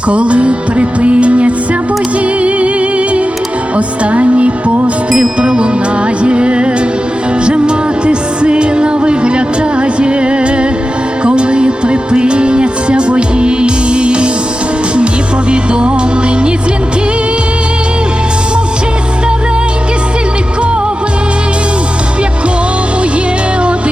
коли припиняться бої, останній постріл пролунає.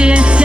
experience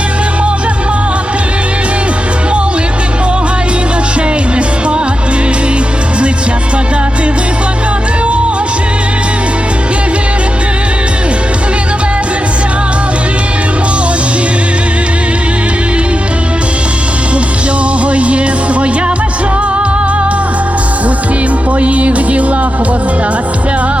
усім по їх ділах воздасться.